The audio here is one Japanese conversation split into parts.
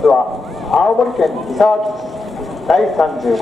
日は青森県三沢基地第35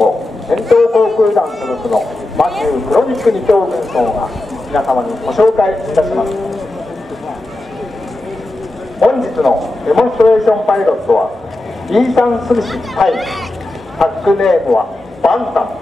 戦闘航空団所属のマシュー・クロニック2等軍曹が皆様にご紹介いたします。本日のデモンストレーションパイロットはイーサン・スミス対タックネームはバンタム。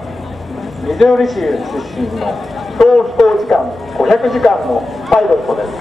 ミズーリ州出身の総飛行時間500時間のパイロットです。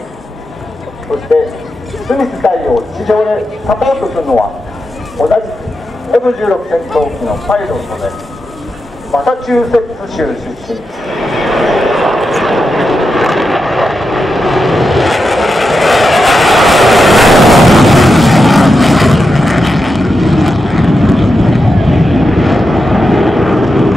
そしてスミス隊を地上でサポートするのは同じく F16 戦闘機のパイロットでマサチューセッツ州出身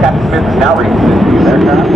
Captain Smith is now ready to the aircraft.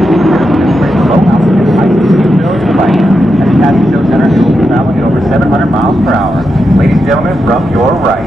Low altitude, high capability flight. As he passes show center, he will be traveling at over 700 miles per hour. Ladies and gentlemen, from your right.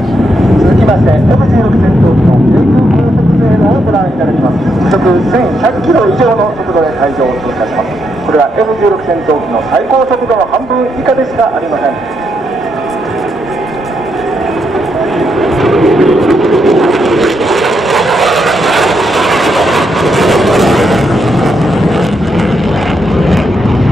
続きまして F16 戦闘機の低空高速性能をご覧いただきます時速1100キロ以上の速度で会場を通過します。これは F16 戦闘機の最高速度の半分以下でしかありません。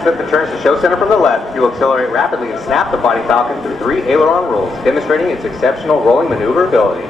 As Captain Smith returns to show center from the left, he will accelerate rapidly and snap the Fighting Falcon through three aileron rolls, demonstrating its exceptional rolling maneuverability.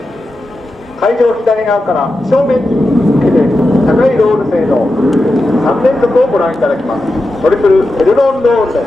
海上左側から正面に向けて高いロール性能3連続をご覧いただきますトリプルエルロンロールです「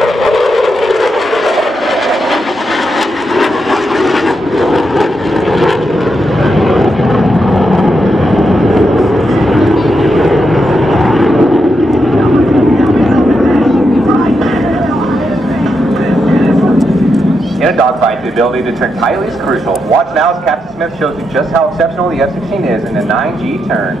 In a dogfight, the ability to turn tightly is crucial. Watch now as Captain Smith shows you just how exceptional the F-16 is in the 9G turn.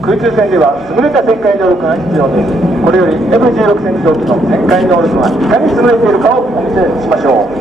空中戦では優れた旋回能力が必要ですこれより F16 戦闘機の旋回能力がいかに優れているかをお見せしましょう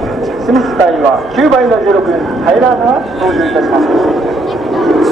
スミス隊は9倍の重力にタイラーが操縦いたします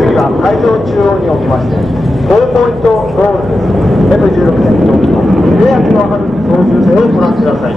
次は会場中央におきまして4ポイントロールです F16 戦闘機の切れ味のある操縦性をご覧ください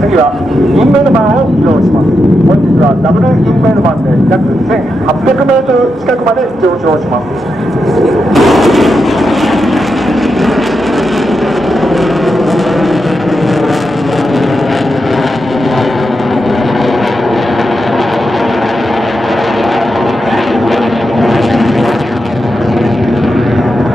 次はインメルマンを披露します本日はダブルインメルマンで約 1800m 近くまで上昇します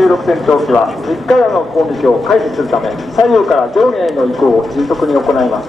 16戦闘機は10回の攻撃を回避するため左右から上下への移行を迅速に行います。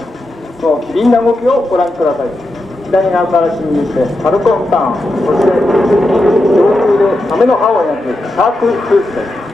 その機敏な動きをご覧ください。左側から侵入してファルコンターンそして上空でサメの歯を焼くシャークフースです。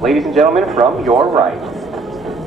Ladies and gentlemen, from your right.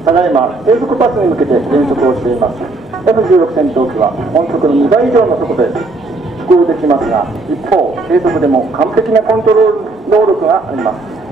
ただいま低速パスに向けて減速をしています F16 戦闘機は音速の2倍以上の速度で飛行できますが一方低速でも完璧なコントロール能力があります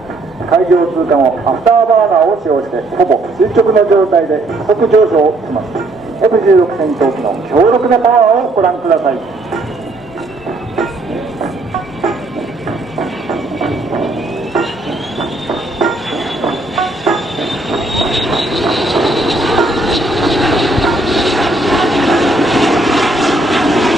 海上通過後アフターバーナーを使用してほぼ垂直の状態で加速上昇をします。F16 戦闘機の強力なパワーをご覧ください。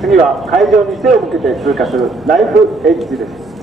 次は会場に背を向けて通過するナイフエッジです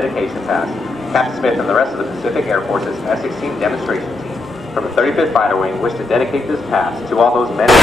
dedication pass, Captain Smith and the rest of the Pacific Air Force's F-16 demonstration team from the 35th Fighter Wing wish to dedicate this pass to all those men and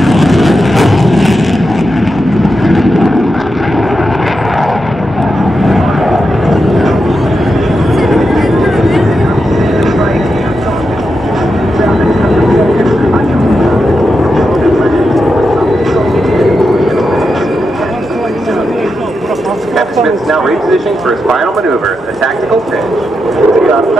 women.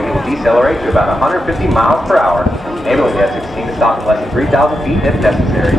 He will decelerate to about 150 miles per hour, enabling the F-16 to stop in less than 3,000 feet if necessary.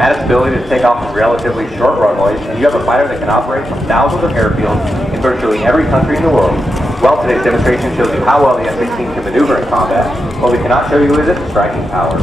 Add its ability to take off from relatively short runways, and you have a fighter that can operate from thousands of airfields in virtually every country in the world. Well, today's demonstration shows you how well the F-16 can maneuver in combat. What we cannot show you is its striking power.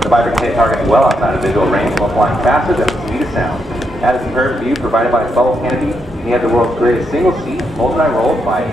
The Viper can hit targets well outside of visual range while flying faster than the speed of sound. Add a superb view provided by its bubble canopy, and you have the world's greatest single-seat, multi-role fighter.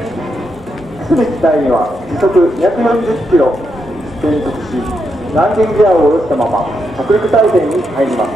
スミス隊員は時速240キロ減速しランディングギアを下ろしたまま着陸態勢に入ります。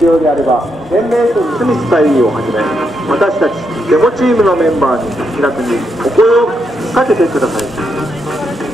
必要であれば 1000m スミス隊員をはじめ私たちデモチームのメンバーに気楽にお声をかけてください。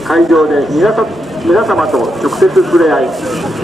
会場で皆さ皆様と直接触れ合い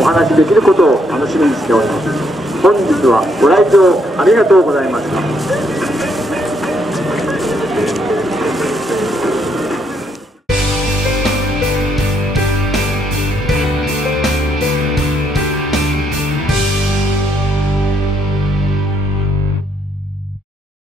お話しできることを楽しみにしております。本日はご来場ありがとうございました。